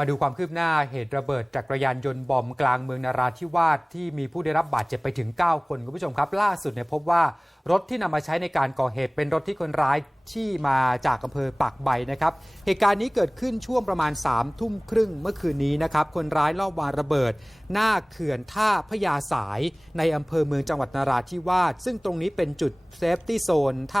มาดูความคืบหน้าเหตุระเบิดจักรยานยนต์บอมกลางเมืองนาราธิวาสที่มีผู้ได้รับบาดเจ็บไปถึง 9 คนคุณผู้ชมครับ ล่าสุดเนี่ยพบว่ารถที่นำมาใช้ในการก่อเหตุเป็นรถที่คนร้ายที่มาจากอำเภอปากใบนะครับ เหตุการณ์นี้เกิดขึ้นช่วงประมาณ3ามทุ่มครึ่งเมื่อคืนนี้นะครับ คนร้ายลอบวางระเบิด หน้าเขื่อนท่าพญาสายในอำเภอเมืองจังหวัดนาราธิวาสซึ่งตรงนี้เป็นจุดเซฟตี้โซนท่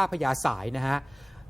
าพญาสายนะฮะ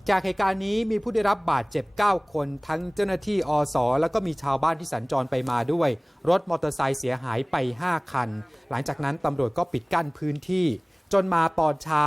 จากเหตุการณ์นี้มีผู้ได้รับบาดเจ็บ 9 คน ทั้งเจ้าหน้าที่อสแล้วก็มีชาวบ้านที่สัญจรไปมาด้วย รถมอเตอร์ไซค์เสียหายไป 5 คัน หลังจากนั้นตำรวจก็ปิดกั้นพื้นที่ จนมาตอนเช้า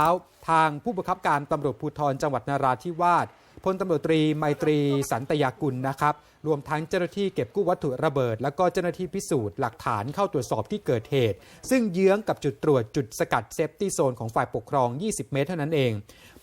ทางผู้บังคับการตำรวจภูธรจังหวัดนาราธิวาส พลตำรวจตรีไมตรีสันตยากุลนะครับ รวมทั้งเจ้าหน้าที่เก็บกู้วัตถุระเบิด แล้วก็เจ้าหน้าที่พิสูจน์หลักฐานเข้าตรวจสอบที่เกิดเหตุ ซึ่งเยื้องกับจุดตรวจจุดสกัดเซฟตี้โซนของฝ่ายปกครอง 20 เมตรเท่านั้นเอง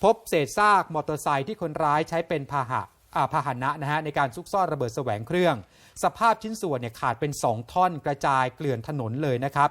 พบเศษซากมอเตอร์ไซค์ที่คนร้ายใช้เป็นพาหะอาพาหนะนะฮะในการซุกซ่อนระเบิดแสวงเครื่อง สภาพชิ้นส่วนเนี่ยขาดเป็น 2 ท่อนกระจายเกลื่อนถนนเลยนะครับ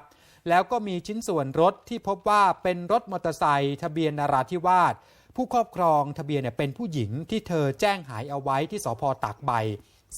แล้วก็มีชิ้นส่วนรถที่พบว่าเป็นรถมอเตอร์ไซค์ทะเบียนนาราธิวาส ผู้ครอบครองทะเบียนเนี่ยเป็นผู้หญิงที่เธอแจ้งหายเอาไว้ที่สพตากใบ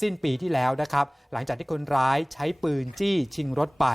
สิ้นปีที่แล้วนะครับ หลังจากที่คนร้ายใช้ปืนจี้ชิงรถไป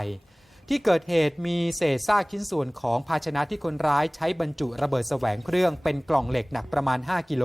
ที่เกิดเหตุมีเศษซากชิ้นส่วนของภาชนะที่คนร้ายใช้บรรจุระเบิดแสวงเครื่องเป็นกล่องเหล็กหนักประมาณ 5 กิโล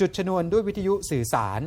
จุดชนวนด้วยวิทยุสื่อสาร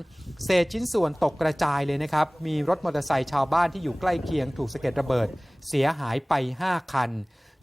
เศษชิ้นส่วนตกกระจายเลยนะครับ มีรถมอเตอร์ไซค์ชาวบ้านที่อยู่ใกล้เคียงถูกสะเก็ดระเบิด เสียหายไป 5 คัน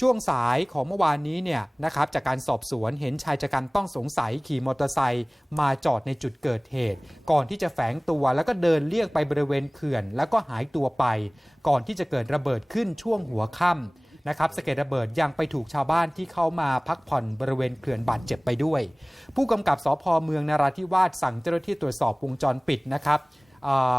ช่วงสายของเมื่อวานนี้เนี่ยนะครับจากการสอบสวนเห็นชายชะกันต้องสงสัยขี่มอเตอร์ไซค์มาจอดในจุดเกิดเหตุ ก่อนที่จะแฝงตัวแล้วก็เดินเลี่ยงไปบริเวณเขื่อน แล้วก็หายตัวไป ก่อนที่จะเกิดระเบิดขึ้นช่วงหัวค่ำนะครับสะเก็ดระเบิดยังไปถูกชาวบ้านที่เข้ามาพักผ่อนบริเวณเขื่อนบาดเจ็บไปด้วย ผู้กำกับสพเมืองนาราธิวาสสั่งเจ้าหน้าที่ตรวจสอบวงจรปิดนะครับ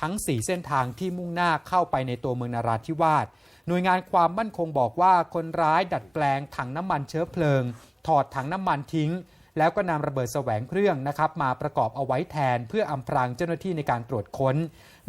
ทั้ง 4 เส้นทางที่มุ่งหน้าเข้าไปในตัวเมืองนาราธิวาส หน่วยงานความมั่นคงบอกว่าคนร้ายดัดแปลงถังน้ำมันเชื้อเพลิง ถอดถังน้ำมันทิ้ง แล้วก็นำระเบิดแสวงเครื่องนะครับมาประกอบเอาไว้แทนเพื่ออำพรางเจ้าหน้าที่ในการตรวจค้น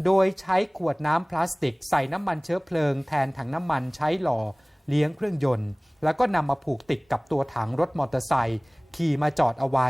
โดยใช้ขวดน้ำพลาสติก ใส่น้ำมันเชื้อเพลิง แทนถังน้ำมันใช้หล่อเลี้ยงเครื่องยนต์ แล้วก็นำมาผูกติดกับตัวถังรถมอเตอร์ไซค์ขี่มาจอดเอาไว้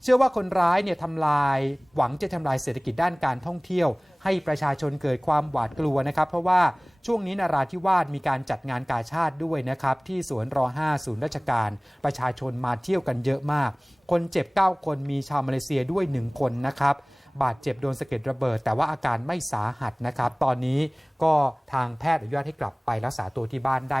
เชื่อว่าคนร้ายเนี่ยทำลายหวังจะทำลายเศรษฐกิจด้านการท่องเที่ยว ให้ประชาชนเกิดความหวาดกลัวนะครับ เพราะว่าช่วงนี้นาราธิวาสมีการจัดงานกาชาติด้วยนะครับ ที่สวนรอ5ศูนย์ราชการ ประชาชนมาเที่ยวกันเยอะมาก คนเจ็บ 9 คนมีชาวมาเลเซียด้วย 1 คนนะครับ บาดเจ็บโดนสะเก็ดระเบิด แต่ว่าอาการไม่สาหัสนะครับ ตอนนี้ก็ทางแพทย์อนุญาตให้กลับไปรักษาตัวที่บ้านได้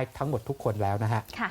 ทั้งหมดทุกคนแล้วนะฮะค่ะ